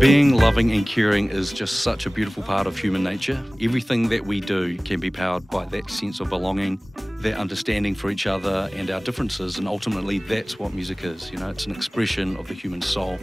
Being loving and caring is just such a beautiful part of human nature. Everything that we do can be powered by that sense of belonging, that understanding for each other and our differences, and ultimately that's what music is. You know, it's an expression of the human soul.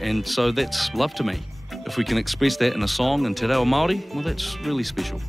And so that's love to me. If we can express that in a song in Te Reo Māori, well, that's really special.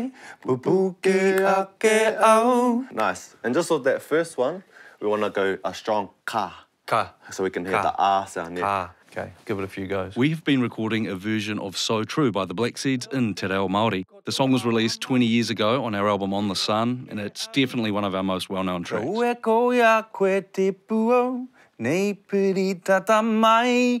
Nice. And just with that first one, we want to go a strong ka. Ka. So we can hear Ka. the ah sound. Yeah. Ah, okay, give it a few goes. We've been recording a version of So True by the Black Seeds in Te Reo Māori. The song was released 20 years ago on our album On the Sun, and it's definitely one of our most well-known tracks. Ue ko ia koe te puo, nei piri tata mai.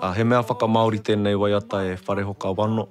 A he mea whakamauri tēnei waiata e whare hoka wano,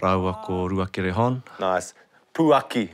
rāua ko Ruakere Hon. Nice. Puaki.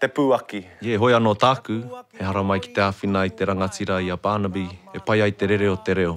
Te puaki. Ie, hoi anō tāku, he hara mai ki te awhina i te rangatira i a Barnaby, e pai ai te rere o te reo.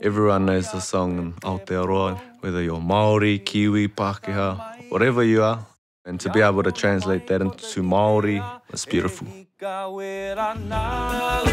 Everyone knows the song in Aotearoa, whether you're Māori, Kiwi, Pākehā, whatever you are. And to be able to translate that into Māori, it's beautiful. Ka wera nā,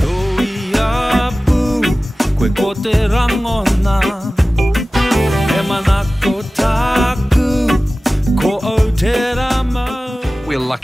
ko ia pu, koe ko te rangona.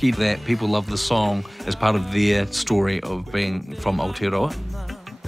Lucky that people love the song as part of their story of being from Aotearoa.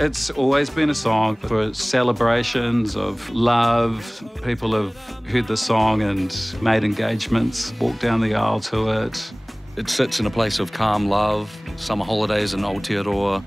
It's always been a song for celebrations of love. People have heard the song and made engagements, walked down the aisle to it. It sits in a place of calm love, summer holidays in Aotearoa,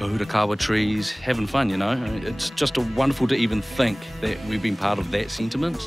Pōhutukawa trees, having fun, you know. It's just a wonderful to even think that we've been part of that sentiment.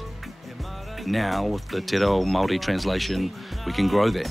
Now, with the Te Reo Māori translation, we can grow that.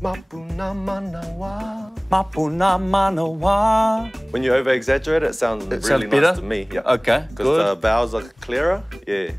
Mapuna manawa. Mapuna manawa. When you over exaggerate, it sounds really sounds nice better? to me. Yeah. Okay, Because the vowels are clearer. Yeah.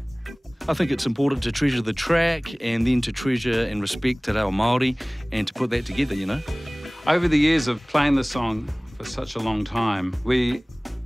I think it's important to treasure the track and then to treasure and respect Te Reo Māori and to put that together, you know. Over the years of playing the song for such a long time, we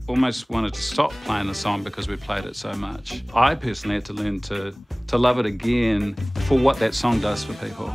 almost wanted to stop playing the song because we played it so much. I personally had to learn to, to love it again for what that song does for people.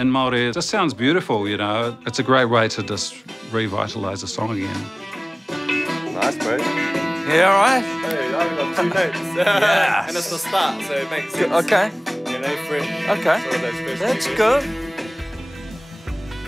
In Māori, it just sounds beautiful, you know. It's a great way to just revitalise a song again. Nice, bro. Yeah, all right. Hey, I got two notes. Yes. and it's the start, so it makes sense. Okay, You know, fresh. okay. Sort of those That's good.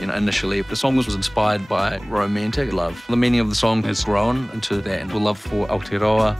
You know, initially, the song was, was inspired by romantic love. The meaning of the song has grown into that and love for Aotearoa.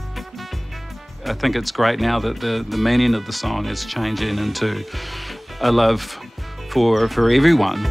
I think it's great now that the, the meaning of the song is changing into a love for, for everyone.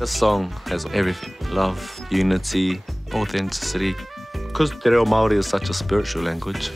This song has everything. Love, unity, authenticity. Because Te Reo Māori is such a spiritual language,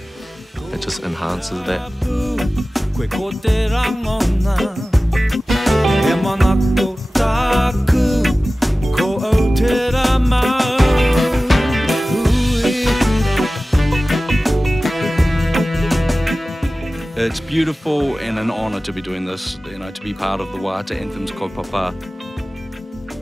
it just enhances that. It's beautiful and an honour to be doing this, you know, to be part of the Waiata Anthems Kaupapa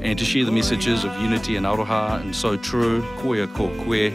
and to share the messages of unity and aroha and so true, koia ko koe.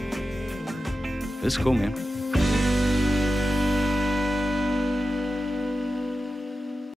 It's cool, man.